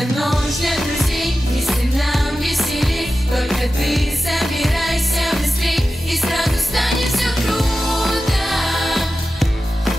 ночь для друзей, если нам веселей, только ты собирайся быстрей, и сразу станет все круто.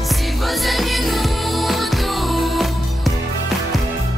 Всего за минуту.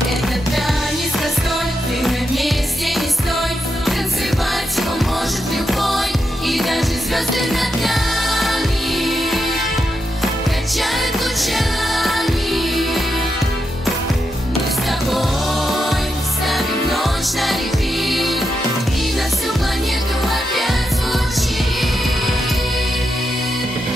Это танец простой, ты на месте не стой, танцевать его может любой, и даже звезды на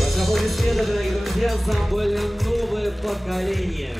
Ваша аплодисменты, дорогие друзья, за более новое поколение.